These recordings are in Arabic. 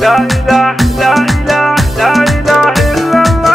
لا إله لا إله لا إله إلا الله.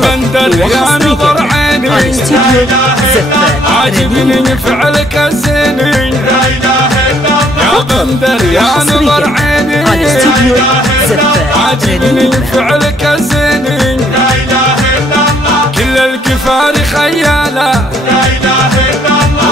بندر يا نظر عيني على استديو زفات عاجبني فعلك الزيني يا بندر يا نظر عيني على استديو زفات عاجبني فعلك الزيني كل الكفار خيالة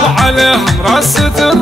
وعليهم رصة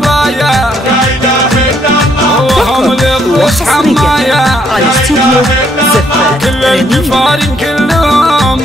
زفات كل الكفار كلهم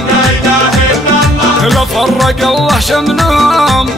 لا فرق الله. شملهم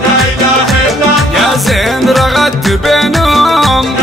يا زين رغدت بينهم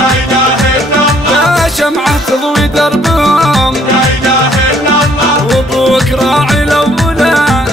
يا شمعة تضوي دربهم وابوك راعي الاولى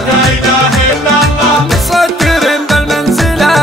مصدر بالمنزلة.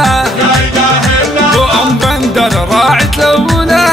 وام بندر راعت الاولى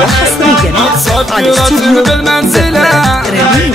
وحصريا على متصدرة استديو بالمنزله زفات رنين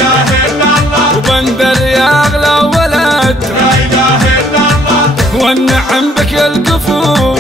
وبندر يا أغلى ولد. والنعم بك الكفو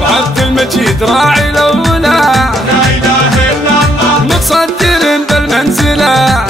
وعبد المجيد راعي الأولى. متصدر بالمنزلة.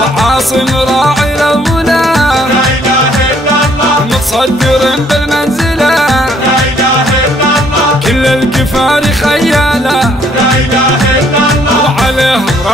وعاصم راعي الأولى. متصدر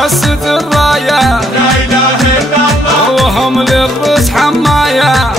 وعليهم رصة الراية. وهم للرس حماية.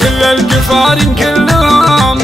كل الكفار كلهم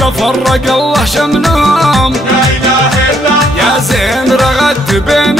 لا فرق الله شملهم يا زين رغدت بينهم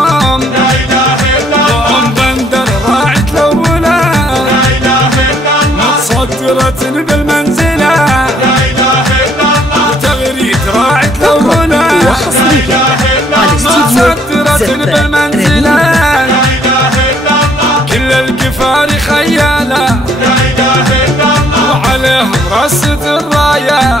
الراية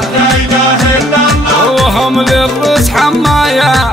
وهم للرس حماية.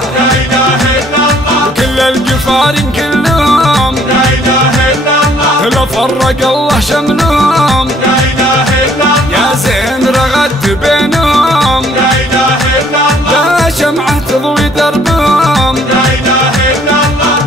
كل الكفار كلهم لا فرق الله شملهم يا زين رغدت بينهم. يا شمعة تضوي دربهم.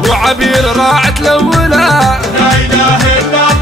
وعبير راعت الاولى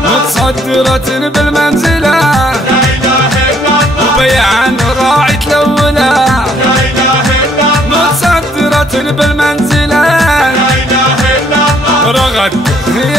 متصدرة بالمنزلة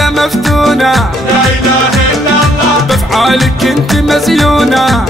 هي مفتونة بأفعالك أنت مزيونة.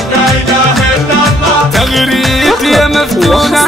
تغريد يا مفتونة.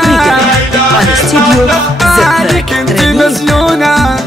على استديو بأفعالك زفات أنت رنين مزيونة.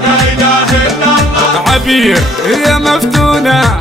عبير هي مفتونة.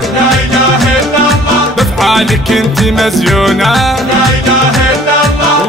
بأفعالك أنت مزيونة.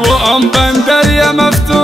وأم بندر يا مفتونة.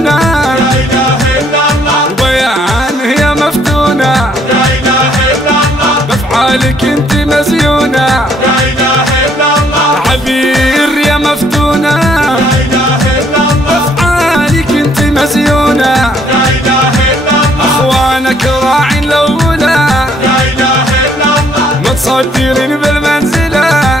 متصدرين بالمنزلة.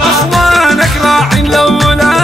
اخوانك راعي الاولى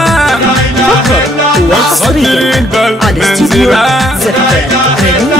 وحصريا متصدرين على استديو بالمنزلة زفات رنين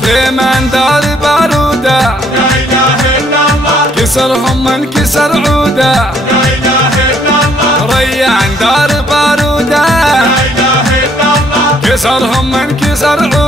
سليمان دار بارودة. كسرهم من كسر عودة. ريان دار بارودة. كسرهم من كسر عودة.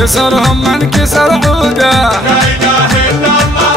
كسرهم من كسر عودة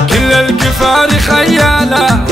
كل الكفار خيالة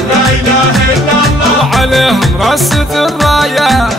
وعليهم رصة الراية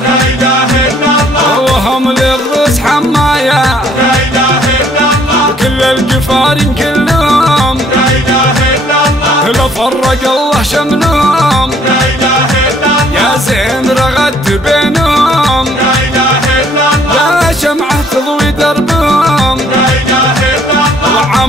وهم للرس حماية كل الكفار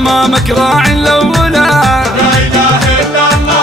وعمامك راعي الاولى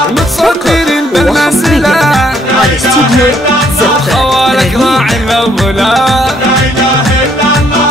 متصدرين بالمنزلة. وحصريا على استديو زفات خوالك راعي الاولى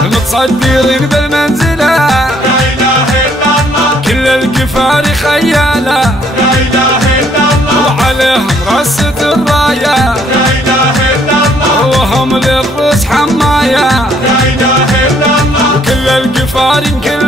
متصدرين بالمنزلة. لا إله إلا الله كل الكفار خيالة لا إله إلا الله وعليهم رصة الراية لا إله إلا الله وهم للروس حماية لا إله إلا الله كل الكفار كلهم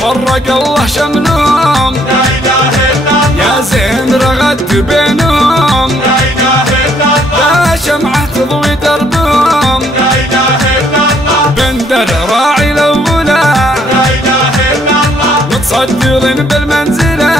فرق الله شملهم لا إله إلا الله يا زين رغدت بينهم. لا إله إلا الله يا شمعة تضوي دربهم لا إله إلا الله بندر راعي الأولى. لا إله إلا الله متصدرين بالمنزلة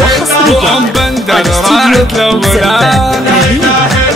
وحصريا وأم بندر على راعي استديو الأولى. زفان لا إله إلا الله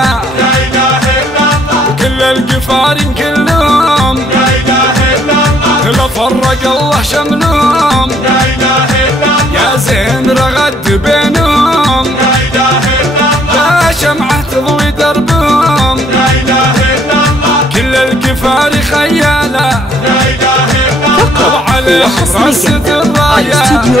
الكفار كلهم لا إله إلا الله لا فرق الله شملهم. لا إله إلا الله يا زين رغد بينهم. لا إله إلا الله يا شمعة تضوي دربهم. لا إله إلا الله كل الكفار خيالة. لا إله إلا الله وحصريا على الراية. استديو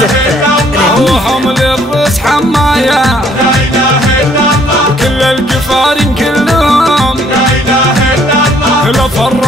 زفان أمين وهم للروس حماية. لا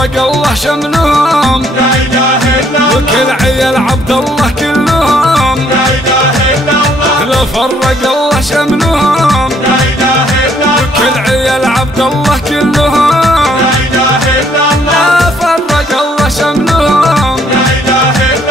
فرق الله شملهم لا إله إلا الله. وكل عيال عبد الله كلهم. لا إله إلا الله. لا فرق الله شملهم لا إله إلا الله. كل عيال عبد الله كلهم. لا الله. فرق الله شملهم لا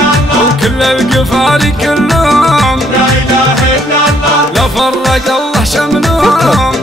الله. وكل الكفار كلهم. لا إله إلا الله. لا فرق الله شملهم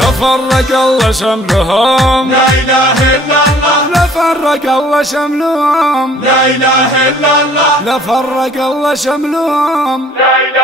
لا فرق الله شملهم لا إله إلا الله لا فرق الله شملهم لا إله إلا الله لا فرق الله شملهم لا الله